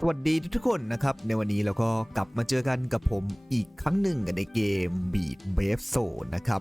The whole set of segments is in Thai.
สวัสดีทุกๆคนนะครับ ในวันนี้เราก็กลับมาเจอกันกับผมอีกครั้งหนึ่งในเกม Beat b a v e Zone นะครับ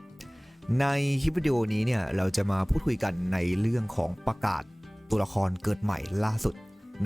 ในคลิปวิดีโอนี้เนี่ย เราจะมาพูดคุยกันในเรื่องของประกาศตัวละครเกิดใหม่ล่าสุด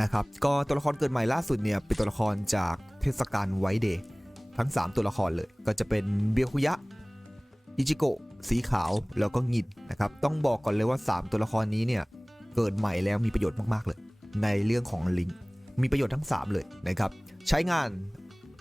นะครับ ก็ตัวละครเกิดใหม่ล่าสุดเนี่ย เป็นตัวละครจากเทศกาลไวเดย์ทั้ง 3 ตัวละครเลย ก็จะเป็นเบียคุยะอิจิโกะสีขาวแล้วก็งินนะครับ ต้องบอกก่อนเลยว่า 3 ตัวละครนี้เนี่ยเกิดใหม่แล้วมีประโยชน์มากๆเลย ในเรื่องของลิงก์ มีประโยชน์ทั้ง 3 เลยนะครับ ใช้งาน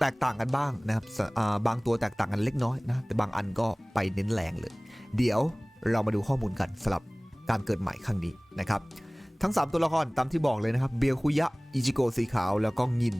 แตกต่างกันบ้างนะครับาบางตัวแตกต่างกันเล็กน้อยนะ แต่บางอันก็ไปเน้นแรงเลย เดี๋ยวเรามาดูข้อมูลกันสำหรับการเกิดใหม่ครั้งนี้นะครับ ทั้ง 3 ตัวละครตามที่บอกเลยนะครับ เบียคุยะ อิจิโกะสีขาว แล้วก็งิน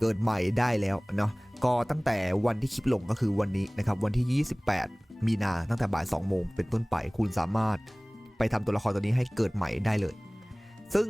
เกิดใหม่ได้แล้วเนาะ ก็ตั้งแต่วันที่คลิปลงก็คือวันนี้นะครับ วันที่ 28 มีนาตั้งแต่บ่าย2โมงเป็นต้นไป คุณสามารถไปทำตัวละครตัวนี้ให้เกิดใหม่ได้เลย ซึ่ง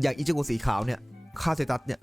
อย่างอิจิโกะสีขาวเนี่ย ค่าสเตตัสเนี่ย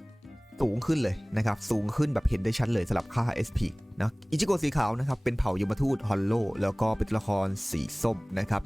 สูงขึ้นเลยนะครับ สูงขึ้นแบบเห็นได้ชัดเลยสำหรับค่า SP นะอิจิโกะสีขาวนะครับ เป็นเผ่ายมทูตฮอลโล แล้วก็เป็นตัวละครสีส้มนะครับ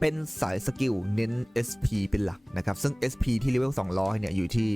เป็นสายสกิลเน้น SP เป็นหลักนะครับ ซึ่ง SP ที่เลเวล200 เนี่ย อยู่ที่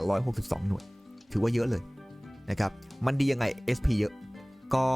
862 หน่วย ถือว่าเยอะเลยนะครับ มันดียังไง SP เยอะก็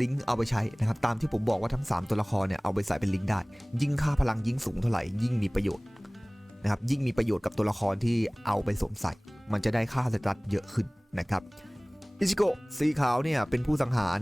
ลิงก์เอาไปใช้นะครับ ตามที่ผมบอกว่าทั้ง 3 ตัวละครเนี่ยเอาไปใส่เป็นลิงก์ได้ ยิ่งค่าพลังยิ่งสูงเท่าไหร่ยิ่งมีประโยชน์ นะครับยิ่งมีประโยชน์กับตัวละครที่เอาไปสวมใส่ มันจะได้ค่าสเตตัสเยอะขึ้นนะครับอิจิโกะสีขาวเนี่ยเป็นผู้สังหาร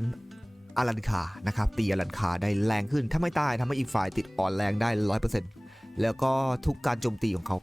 อารันคานะครับตีอารันคาได้แรงขึ้น ถ้าไม่ตายทำให้อีกฝ่ายติดอ่อนแรงได้ 100%แล้วก็ทุกการโจมตีของเขา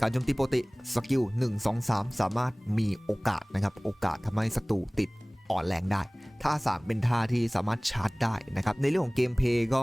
การโจมตีปกติสกิล1 2 3 สามารถมีโอกาสนะครับโอกาสทำให้ศัตรูติดอ่อนแรงได้ท่า3เป็นท่าที่สามารถชาร์จได้นะครับในเรื่องของเกมเพย์ก็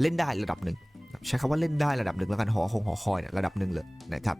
เล่นได้ระดับหนึ่ง ใช้คำว่าเล่นได้ระดับหนึ่งแล้วกันหอคงหอคอยเนี่ยระดับหนึ่งเลยนะครับ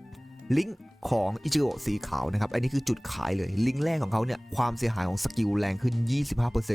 ลิงก์ของอิจิโกะสีขาวนะครับ อันนี้คือจุดขายเลย ลิงก์แรกของเขาเนี่ย ความเสียหายของสกิลแรงขึ้น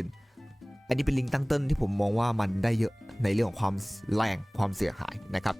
25%อันนี้เป็นลิงก์ตั้งต้นที่ผมมองว่ามันได้เยอะในเรื่องของความแรงความเสียหายนะครับ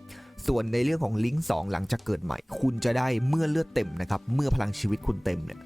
ส่วนในเรื่องของลิงก์2หลังจากเกิดใหม่ คุณจะได้เมื่อเลือดเต็มนะครับ เมื่อพลังชีวิตคุณเต็มเนี่ย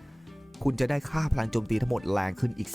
คุณจะได้ค่าพลังโจมตีทั้งหมดแรงขึ้นอีก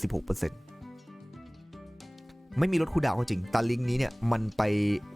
16%ไม่มีลดคูดาวก็จริงแต่ลิงก์นี้เนี่ยมันไป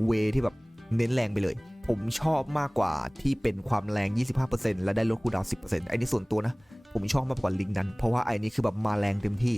เวที่แบบ เน้นแรงไปเลย ผมชอบมากกว่าที่เป็นความแรง 25%และได้ลดคูดาวน์10%ไอ้นี่ส่วนตัวนะ ผมชอบมากกว่าลิงนั้น เพราะว่าไอ้นี้คือแบบมาแรงเต็มที่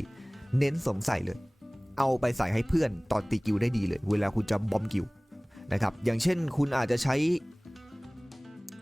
เน้นสมใส่เลย เอาไปใส่ให้เพื่อนตอนตีกิวได้ดีเลย เวลาคุณจะบอมกิวนะครับ อย่างเช่นคุณอาจจะใช้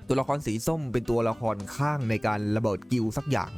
ตัวละครสีส้มเป็นตัวละครข้างในการระเบิดกิวสักอย่าง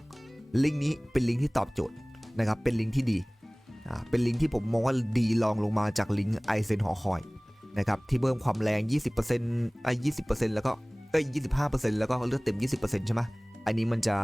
ลิงก์นี้เป็นลิงก์ที่ตอบโจทย์นะครับ เป็นลิงก์ที่ดีอ่าเป็นลิงก์ที่ผมมองว่าดีรองลงมาจากลิงก์ไอเซนหอคอย นะครับที่เพิ่มความแรง 20%ไอ้20%แล้วก็เอ้ย25%แล้วก็เลือดเต็ม20%ใช่ไหมอันนี้มันจะ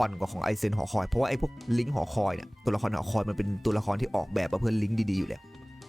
อ่อนกว่าของไอเซนหอคอย เพราะว่าไอ้พวกลิงหอคอยเนี่ยตัวละครหอคอยมันเป็นตัวละครที่ออกแบบมาเพื่อลิงดีๆอยู่แล้ว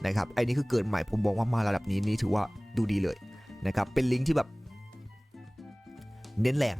นะครับไอ้นี่คือเกิดใหม่ผมมองว่ามาระดับนี้นี่ถือว่าดูดีเลยนะครับเป็นลิงที่แบบ เน้นแรง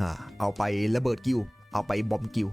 อ่าเอาไประเบิดกิวเอาไปบอมกิว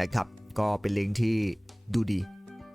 นะครับก็เป็นลิงที่ดูดี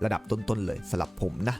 ระดับต้นๆเลยสำหรับผมนะ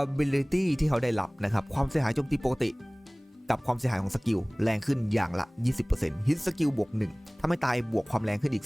ability ที่เขาได้รับนะครับ ความเสียหายโจมตีปกติ กับความเสียหายของสกิลแรงขึ้นอย่างละ 20% hit สกิลบวก1ถ้าไม่ตายบวกความแรงขึ้นอีก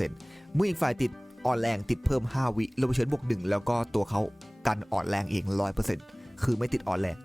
40%เมื่ออีกฝ่ายติดอ่อนแรงติดเพิ่ม 5 วิโลเชนบวก1แล้วก็ตัวเขากันอ่อนแรงเอง 100%คือไม่ติดอ่อนแรง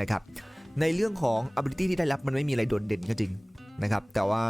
นะครับ ในเรื่องของ ability ที่ได้รับมันไม่มีอะไรโดดเด่นก็จริงนะครับ แต่ว่า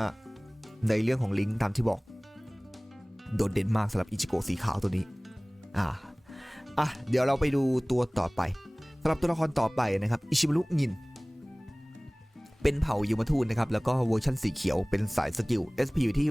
ในเรื่องของลิงก์ตามที่บอก โดดเด่นมากสำหรับอิจิโกะสีขาวตัวนี้ อ่า อะเดี๋ยวเราไปดูตัวต่อไปสำหรับตัวละครต่อไปนะครับอิชิมารุงิน เป็นเผ่ายูมาทูนนะครับ แล้วก็เวอร์ชันสีเขียวเป็นสายสกิล SP อยู่ที่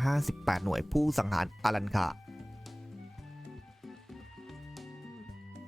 858 หน่วยผู้สังหารอารันคา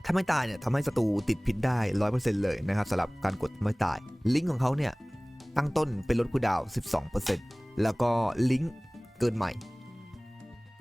ถ้าไม่ตายเนี่ยทำให้ศัตรูติดพิษได้ 100%เลยนะครับสำหรับการกดไม่ตาย ลิงก์ของเขาเนี่ยตั้งต้นเป็นลดคูดาว 12%แล้วก็ลิงก์เกินใหม่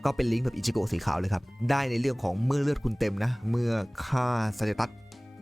ก็เป็นลิงก์แบบอิจิโกะสีขาวเลยครับ ได้ในเรื่องของเมื่อเลือดคุณเต็มนะ เมื่อค่าสเตตัส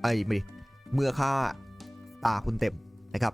ไอ้ไม่ดิเมื่อค่าตาคุณเต็มนะครับ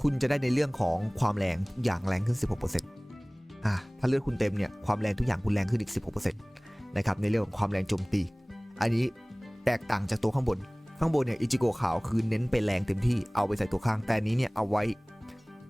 คุณจะได้ในเรื่องของความแรงทุกอย่างแรงขึ้น 16%อะถ้าเลือดคุณเต็มเนี่ยความแรงทุกอย่างคุณแรงขึ้นอีก 16%นะครับในเรื่องของความแรงโจมตี อันนี้แตกต่างจากตัวข้างบน ข้างบนเนี่ยอิจิโกะขาวคือเน้นไปแรงเต็มที่เอาไปใส่ตัวข้างแต่อันนี้เนี่ยเอาไว้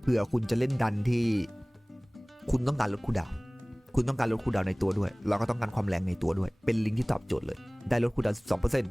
เผื่อคุณจะเล่นดันที่คุณต้องการลดคูดาว คุณต้องการลดคูลดาวในตัวด้วยแล้วก็ต้องการความแรงในตัวด้วย เป็นลิงที่ตอบโจทย์เลย ได้ลดคูลดาวน์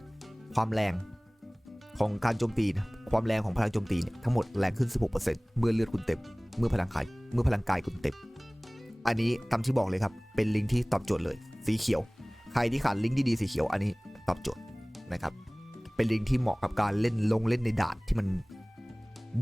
12%ความแรงของการโจมตีนะความแรงของพลังโจมตีเนี่ยทั้งหมดแรงขึ้น 16%เมื่อเลือดคุณเต็ม เมื่อพลังกายเมื่อพลังกายคุณเต็ม อันนี้ตามที่บอกเลยครับ เป็นลิงที่ตอบโจทย์เลย สีเขียว ใครที่ขาดลิงก์ดีๆสีเขียว อันนี้ตอบโจทย์นะครับ เป็นลิงที่เหมาะกับการเล่นลงเล่นในดานที่มัน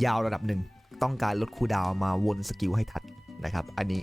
ยาวระดับหนึ่ง ต้องการลดคูดาวมาวนสกิลให้ทันนะครับ อันนี้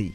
ดี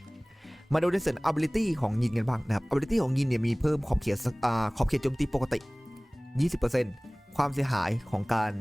มาดูในส่วน ability ของยินกันบ้างนะครับ ability ของยินเนี่ยมีเพิ่มขอบเขตสักอ่าขอบเขตโจมตีปกติ 20%ความเสียหายของการ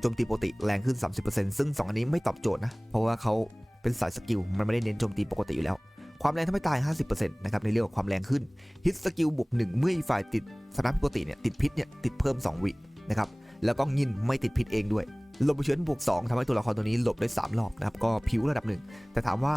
โจมตีปกติแรงขึ้น 30%ซึ่ง 2 อันนี้ไม่ตอบโจทย์นะ เพราะว่าเขาเป็นสายสกิล มันไม่ได้เน้นโจมตีปกติอยู่แล้ว ความแรงทำให้ตาย 50%นะครับ ในเรื่องของความแรงขึ้น ฮิตสกิลบวก1เมื่อฝ่ายติดสถานปกติเนี่ยติดพิษเนี่ยติดเพิ่ม 2 วินะครับ แล้วก็ยินไม่ติดพิษเองด้วย หลบเฉือนบวก2ทำให้ตัวละครตัวนี้หลบได้ 3 รอบนะครับ ก็ผิวระดับหนึ่ง แต่ถามว่า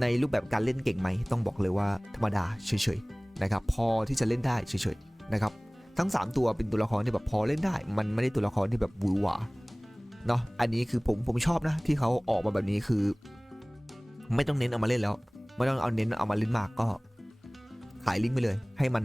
ในรูปแบบการเล่นเก่งไหมต้องบอกเลยว่าธรรมดาเฉยๆนะครับพอที่จะเล่นได้เฉยๆนะครับทั้ง 3 ตัวเป็นตัวละครที่แบบพอเล่นได้ มันไม่ได้ตัวละครที่แบบหวือหวาเนาะอันนี้คือผมผมชอบนะที่เขาออกมาแบบนี้คือ ไม่ต้องเน้นเอามาเล่นแล้ว ไม่ต้องเอาเน้นเอามาเล่นมากก็ขายลิงก์ไปเลย ให้มัน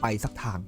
ไปสักทาง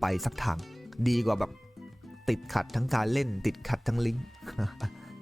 ไปสักทางดีกว่าแบบติดขัดทั้งการเล่นติดขัดทั้งลิงก์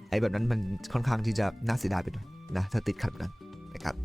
ไอ้แบบนั้นมันค่อนข้างที่จะน่าเสียดายไปหน่อย นะถ้าติดขัดนั้นนะครับ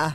อะ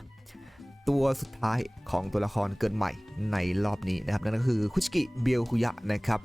ตัวสุดท้ายของตัวละครเกิดใหม่ในรอบนี้นะครับ นั่นก็คือคุชิกิเบียวคุยะนะครับ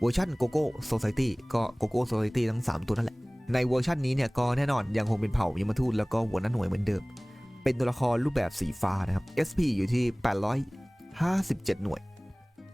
เวอร์ชันโกโก้โซซ i ตี้ก็โกโก้โซซ i ตี้ทั้ง 3 ตัวนั่นแหละ ในเวอร์ชันนี้เนี่ยก็แน่นอนยังคงเป็นเผ่ายมทูตแล้วก็หัวหน้าหน่วยเหมือนเดิม เป็นตัวละครรูปแบบสีฟ้านะครับ SP อยู่ที่ 857 หน่วย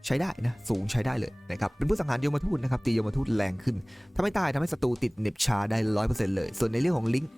ใช้ได้นะ สูงใช้ได้เลยนะครับ เป็นผู้สังหารยมทูตนะครับตียมทูตแรงขึ้นทำให้ตายทำให้ศัตรูติดเหน็บชาได้ 100%เลย ส่วนในเรื่องของลิงก์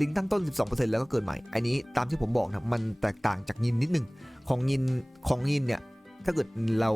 ลิงตั้งต้น 12%แล้วก็เกินใหม่ อันนี้ตามที่ผมบอกนะมันแตกต่างจากยินนิดนึง ของยินของยินเนี่ยถ้าเกิดเรา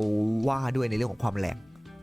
ว่าด้วยในเรื่องของความแรง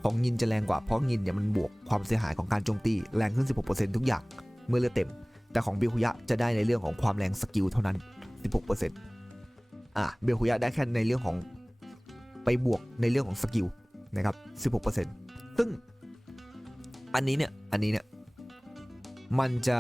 ของยินจะแรงกว่าเพราะยินเนี่ยมันบวกความเสียหายของการโจมตีแรงขึ้น 16%ทุกอย่างเมื่อเลือดเต็ม แต่ของเบลคุยะจะได้ในเรื่องของความแรงสกิลเท่านั้น 16%อะเบลคุยะได้แค่ในเรื่องของไปบวกในเรื่องของสกิลนะครับ 16%ซึ่งอันนี้เนี่ยอันนี้เนี่ย มันจะ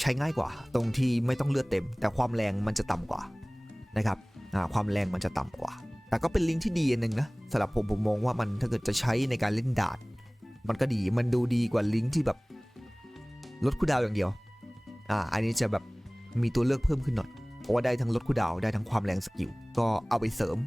ใช้ง่ายกว่า ตรงที่ไม่ต้องเลือดเต็ม แต่ความแรงมันจะต่ำกว่านะครับความแรงมันจะต่ำกว่า แต่ก็เป็นลิงก์ที่ดีอันหนึ่งนะสำหรับผมผมมองว่ามันถ้าเกิดจะใช้ในการเล่นดาดมันก็ดีมันดูดีกว่าลิงก์ที่แบบลดคูลดาวอย่างเดียวอ่าอันนี้จะแบบมีตัวเลือกเพิ่มขึ้นหน่อยเพราะว่าได้ทั้งลดคูลดาวได้ทั้งความแรงสกิลก็เอาไปเสริม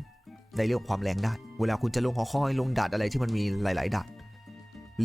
ในเรื่องของความแรงได้ เวลาคุณจะลงหอคอยลงดาดอะไรที่มันมีหลาย ๆดาด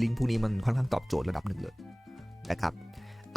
ลิงก์พวกนี้มันค่อนข้างตอบโจทย์ระดับหนึ่งเลยนะครับ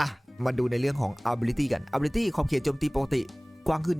อะ มาดูในเรื่องของ ability กัน ability ขอบเขตโจมตีปกติกว้างขึ้น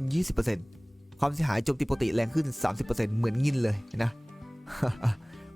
20%ความเสียหายโจมตีปกติแรงขึ้น 30%เหมือนยินเลยนะ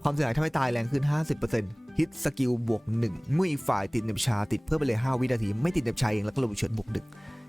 ความเสียหายทำให้ตายแรงขึ้น 50%ฮิตสกิลบวก1เมื่ออีกฝ่ายติดเน็บชาติดเพิ่มไปเลย 5 วินาที ไม่ติดเน็บชาเองแล้วก็ลงเฉินบวกหนึ่ง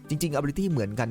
จริงๆ ability เหมือนกัน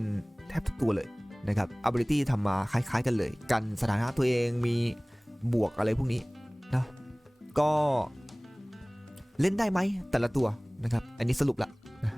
แทบทุกตัวเลยนะครับ ability ทำมาคล้ายๆกันเลย กันสถานะตัวเองมีบวกอะไรพวกนี้นะก็เล่นได้ไหมแต่ละตัว นะครับ อันนี้สรุปละ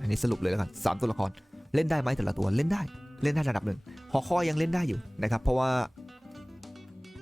อันนี้สรุปเลยแล้วกันสามตัวละคร เล่นได้ไหมแต่ละตัวเล่นได้ เล่นได้ระดับหนึ่งหอคอยยังเล่นได้อยู่นะครับ เพราะว่า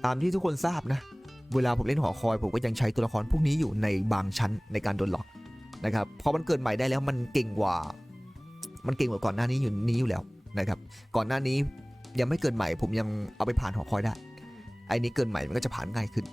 ตามที่ทุกคนทราบนะ เวลาผมเล่นหอคอย ผมก็ยังใช้ตัวละครพวกนี้อยู่ในบางชั้นในการโดนล็อกนะครับพอมันเกิดใหม่ได้แล้วมันเก่งกว่า มันเก่งกว่าก่อนหน้านี้อยู่นี้อยู่แล้วนะครับ ก่อนหน้านี้ยังไม่เกินใหม่ ผมยังเอาไปผ่านหอคอยได้ไอ้นี้เกินใหม่มันก็จะผ่านง่ายขึ้น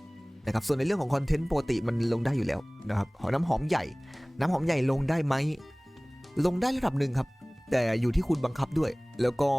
นะครับส่วนในเรื่องของคอนเทนต์ปกติมันลงได้อยู่แล้วนะครับหอน้ำหอมใหญ่ น้ำหอมใหญ่ลงได้ไหมลงได้ระดับหนึ่งครับ แต่อยู่ที่คุณบังคับด้วย แล้วก็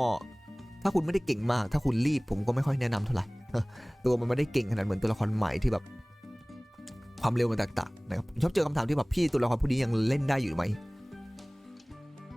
ถ้าคุณไม่ได้เก่งมาก ถ้าคุณรีบผมก็ไม่ค่อยแนะนำเท่าไหร่ตัวมันไม่ได้เก่งขนาดเหมือนตัวละครใหม่ที่แบบความเร็วมันแตกต่างนะครับผมชอบเจอคำถามที่แบบพี่ตัวละครพวกนี้ยังเล่นได้อยู่ไหม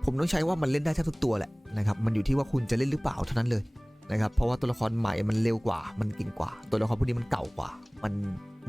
ผมต้องใช้ว่ามันเล่นได้แทบทุกตัวแหละนะครับมันอยู่ที่ว่าคุณจะเล่นหรือเปล่าเท่านั้นเลย นะครับเพราะว่าตัวละครใหม่มันเร็วกว่า มันเก่งกว่า ตัวละครพวกนี้มันเก่ากว่า มัน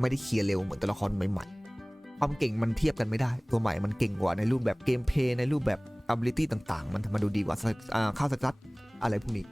ไม่ได้เคลียร์เร็วเหมือนตัวละครใหม่ๆ ความเก่งมันเทียบกันไม่ได้ ตัวใหม่มันเก่งกว่าในรูปแบบเกมเพลย์ในรูปแบบ ability ต่างๆ มันมาดูดีกว่าอ่าค่าสตั๊ดอะไรพวกนี้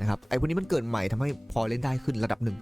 นะครับไอ้พวกนี้มันเกิดใหม่ทำให้พอเล่นได้ขึ้นระดับหนึ่ง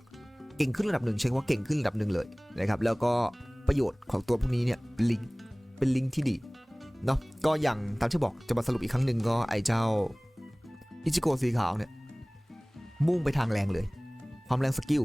เก่งขึ้นระดับหนึ่งใช้คำว่าเก่งขึ้นระดับหนึ่งเลยนะครับแล้วก็ประโยชน์ของตัวพวกนี้เนี่ยลิงเป็นลิงที่ดีเนาะก็อย่างตามที่บอกจะมาสรุปอีกครั้งหนึ่งก็ไอ้เจ้าอิจิโกะสีขาวเนี่ย มุ่งไปทางแรงเลย ความแรงสกิล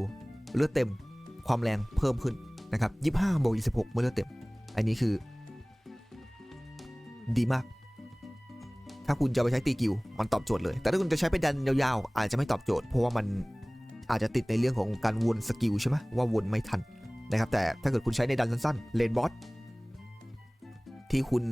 เลือดเต็ม ความแรงเพิ่มขึ้นนะครับยี่ห้าบวกยี่สิบหกเมื่อเลือดเต็ม อันนี้คือ ดีมาก ถ้าคุณจะไปใช้ตีกิวมันตอบโจทย์เลย แต่ถ้าคุณจะใช้ไปดันยาวๆ อาจจะไม่ตอบโจทย์ เพราะว่ามันอาจจะติดในเรื่องของการวนสกิลใช่ไหมว่าวนไม่ทันนะครับ แต่ถ้าเกิดคุณใช้ในดันสั้นๆเลนบอสที่คุณ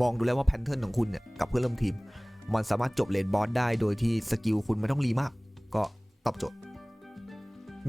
มองดูแล้วว่าแพนเทิร์นของคุณเนี่ยกับเพื่อนร่วมทีม มันสามารถจบเลนบอสได้โดยที่สกิลคุณไม่ต้องรีมาก ก็ตอบโจทย์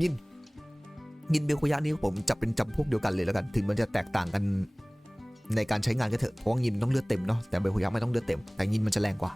ยินยินเบลโคยะนี่ผมจับเป็นจำพวกเดียวกันเลยแล้วกัน ถึงมันจะแตกต่างกันในการใช้งานก็เถอะ เพราะว่ายินต้องเลือดเต็มเนาะ แต่เบลโคยะไม่ต้องเลือดเต็ม แต่ยินมันจะแรงกว่า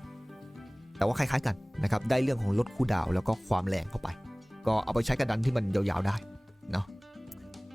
แต่ว่าคล้ายๆกันนะครับ ได้เรื่องของลดคูลดาวแล้วก็ความแรงเข้าไป ก็เอาไปใช้กระดันที่มันยาวๆได้เนาะ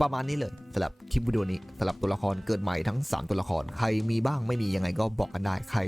ประมาณนี้เลยสำหรับคลิปวิดีโอนี้สำหรับตัวละครเกิดใหม่ทั้ง 3 ตัวละคร ใครมีบ้างไม่มียังไงก็บอกกันได้ ใคร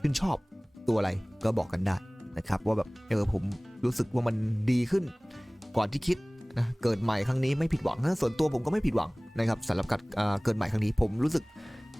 ชื่นชอบตัวอะไรก็บอกกันได้นะครับ ว่าแบบเออผม รู้สึกว่ามันดีขึ้นกว่าที่คิดนะเกิดใหม่ครั้งนี้ไม่ผิดหวังนะส่วนตัวผมก็ไม่ผิดหวังนะครับสำหรับการอ่าเกิดใหม่ครั้งนี้ผมรู้สึก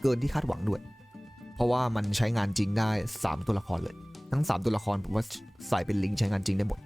เกินที่คาดหวังด้วย เพราะว่ามันใช้งานจริงได้ 3 ตัวละครเลย ทั้ง 3 ตัวละครผมว่าใส่เป็นลิงใช้งานจริงได้หมด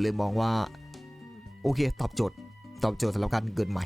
เลยมองว่าโอเคตอบโจทย์ตอบโจทย์สำหรับการเกิดใหม่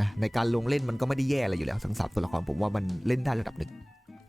นะในการลงเล่นมันก็ไม่ได้แย่อะไรอยู่แล้วทั้งสามตัวละครผมว่ามันเล่นได้ระดับหนึ่ง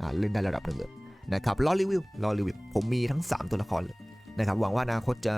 อ่าเล่นได้ระดับหนึ่งเลยนะครับรอรีวิวรอรีวิวผมมีทั้ง 3 ตัวละครเลย นะครับหวังว่าอนาคตจะ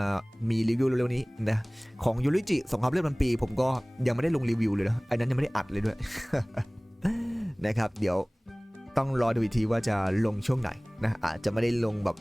มีรีวิวเร็วๆนี้นะของยูริจิสงครามเลือดพันปี ผมก็ยังไม่ได้ลงรีวิวเลยนะอันนั้นยังไม่ได้อัดเลยด้วยนะครับเดี๋ยวต้องรอดูอีกทีว่าจะลงช่วงไหนนะอาจจะไม่ได้ลงแบบ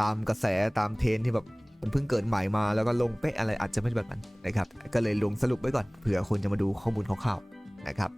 ตามกระแสตามเทรนที่แบบมันเพิ่งเกิดใหม่มาแล้วก็ลงเป๊ะอะไรอาจจะไม่แบบนั้นนะครับ ก็เลยลงสรุปไว้ก่อนเผื่อคนจะมาดูข้อมูลคร่าวๆนะครับ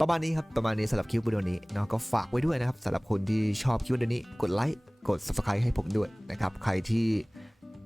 ประมาณนี้ครับ ประมาณนี้สำหรับคลิปวิดีโอนี้เนาะก็ฝากไว้ด้วยนะครับสำหรับคนที่ชอบคลิปวิดีโอนี้ กดไลค์กด subscribe ให้ผมด้วยนะครับใครที่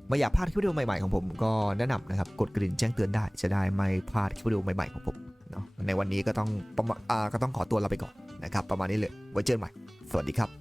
ไม่อยากพลาดคลิปวิดีโอใหม่ๆของผมก็แนะนำนะครับกดกระดิ่งแจ้งเตือนได้จะได้ไม่พลาดคลิปวิดีโอใหม่ๆของผมเนาะในวันนี้ก็ต้องประมาณอ่าก็ต้องขอตัวลาไปก่อนนะครับประมาณนี้เลยไว้เจอกันใหม่ สวัสดีครับ